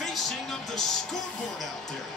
icing of the scoreboard out there.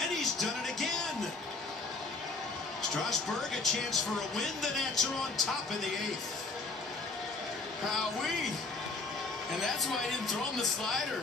And he's done it again. Strasburg a chance for a win. The Nats are on top in the eighth. Howie. And that's why he didn't throw him the slider.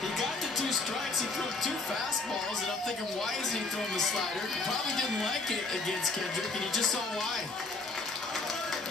He got the two strikes. He threw two fastballs, and I'm thinking, why isn't he throwing the slider? He probably didn't like it against Kendrick, and you just saw why.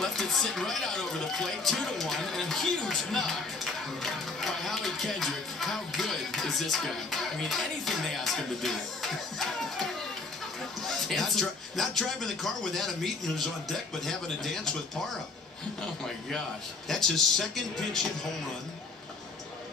Left it sitting right out over the plate, two to one, and a huge knock by Howie Kendrick. How good is this guy? I mean, anything they ask him to do. not, dri not, driving the car with Adam Eaton, who's on deck, but having a dance with Parra. Oh my gosh. That's his second pinch hit home run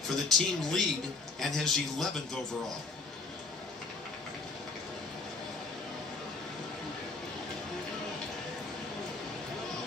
for the team lead and his 11th overall.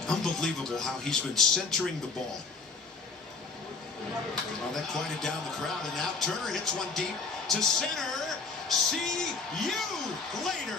Unbelievable how he's been centering the ball. Well, that quieted down the crowd, and now Turner hits one deep to center. See you later.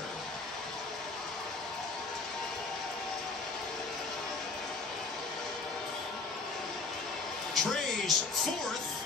Trea's fourth,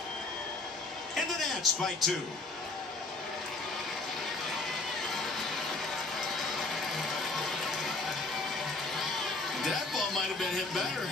and the Nats by two. That ball might have been hit better.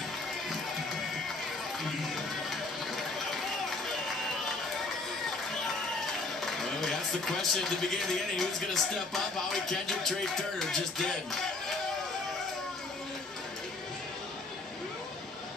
The question at the beginning of the inning, who's going to step up? Howie Kendrick, Trea Turner just did.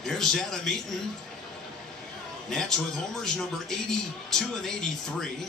Here's Adam Eaton. Nats with homers number 82 and 83.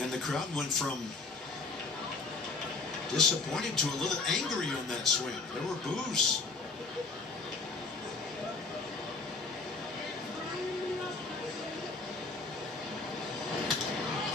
And the crowd went from disappointed to a little angry on that swing. There were boos.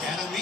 Adam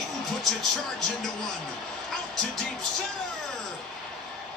Eaton puts a charge into one. Out to deep center.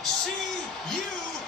See you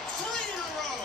three in a row.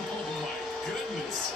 Oh my goodness.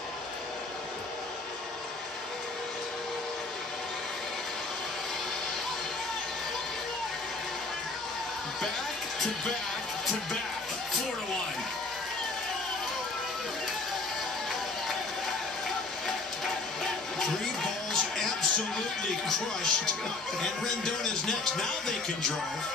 Back to back to back. Four to one. Absolutely crushed. And Rendon is next. Now they can drive.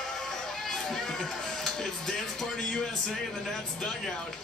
it's Dance Party USA in the Nats dugout.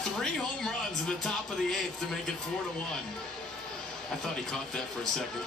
Three home runs in the top of the eighth to make it four to one. I thought he caught that for a second.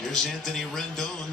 Here's Anthony Rendon,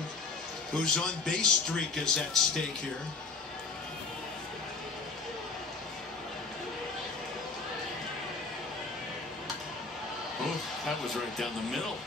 whose on base streak is at stake here. Oh, that was right down the middle.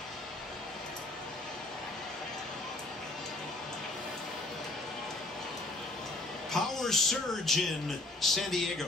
Power surge in San Diego.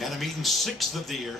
Adam Eaton sixth of the year.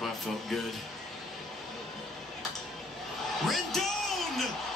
That felt good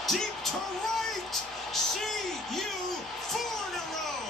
deep to right. See you four in a row.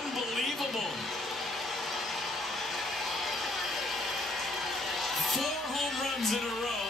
Unbelievable. Four home runs in a row.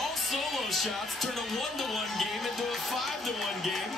All solo shots turn a one-to-one game into a five-to-one game.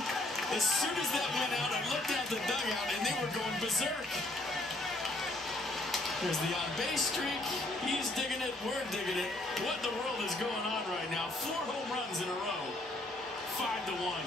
As soon as that went out, I looked out the dugout and they were going berserk. There's the on-base streak. He's digging it. We're digging it. What in the world is going on right now? Four home runs in a row. Five to one.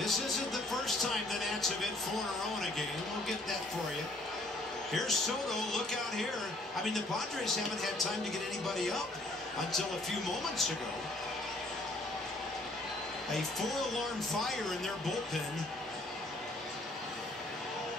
This isn't the first time the Nats have hit four in a row in a game. We'll get that for you. Here's Soto. Look out here. I mean, the Padres haven't had time to get anybody up until a few moments ago. A four-alarm fire in their bullpen.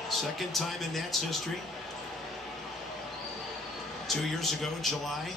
Second time in Nats history. Two years ago, July.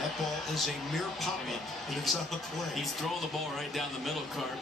That ball is a mere pop-up, and it's on the play. He's throwing the ball right down the middle, Carp.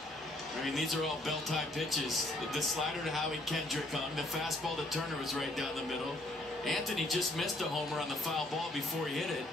I mean, these are all bell-type pitches. The slider to Howie Kendrick hung. The fastball to Turner was right down the middle. Anthony just missed a homer on the foul ball before he hit it.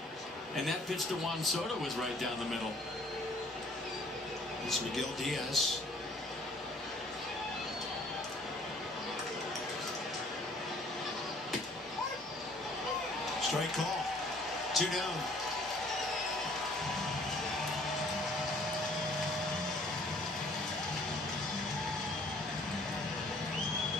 And that pitch to Juan Soto was right down the middle. It's Miguel Diaz. Strike call. Two down.